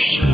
Shh.